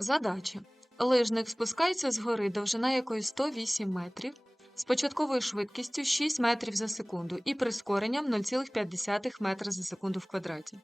Задача. Лижник спускається з гори, довжина якої 108 метрів, з початковою швидкістю 6 метрів за секунду і прискоренням 0,5 метра за секунду в квадраті.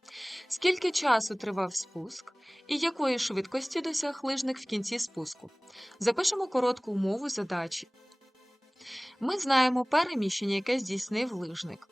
Скільки часу тривав спуск і якої швидкості досяг лижник в кінці спуску? Запишемо коротку умову задачі. Ми знаємо переміщення, яке здійснив лижник.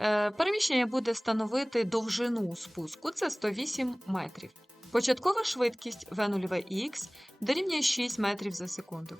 Е, Переміщення буде становити довжину спуску, це 108 метрів. Початкова швидкість v0х дорівнює 6 метрів за секунду.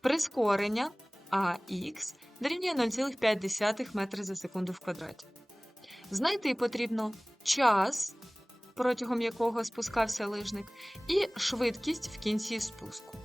Прискорення ax дорівнює 0,5 метри за секунду в квадраті. Знайти потрібно час, протягом якого спускався лижник, і швидкість в кінці спуску.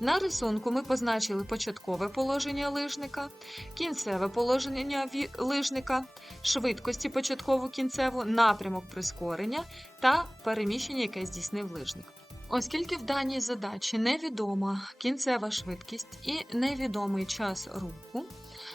На рисунку ми позначили початкове положення лижника, кінцеве положення лижника, швидкості початкову кінцеву, напрямок прискорення та переміщення, яке здійснив лижник. Оскільки в даній задачі невідома кінцева швидкість і невідомий час руху,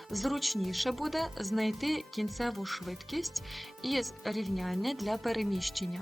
зручніше буде знайти кінцеву швидкість із рівняння для переміщення.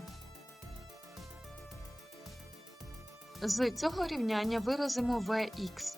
З цього рівняння виразимо Vx.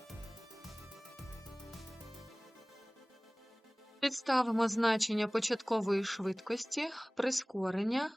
Підставимо значення початкової швидкості, прискорення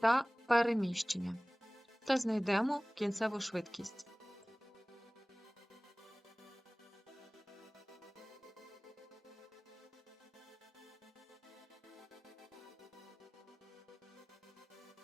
та переміщення та знайдемо кінцеву швидкість.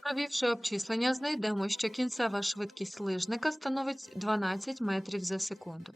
Провівши обчислення, знайдемо, що кінцева швидкість лижника становить 12 метрів за секунду.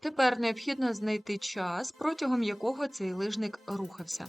Тепер необхідно знайти час, протягом якого цей лижник рухався.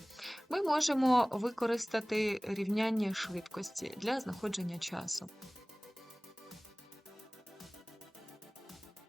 Ми можемо використати рівняння швидкості для знаходження часу.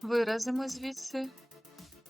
Виразимо звідси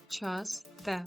час t.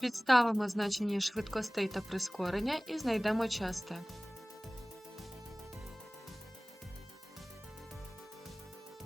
Підставимо значення швидкостей та прискорення і знайдемо час t.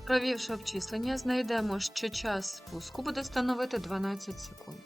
Провівши обчислення, знайдемо, що час спуску буде становити 12 секунд.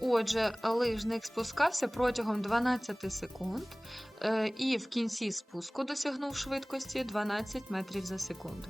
Отже, лижник спускався протягом 12 секунд е, і в кінці спуску досягнув швидкості 12 метрів за секунду.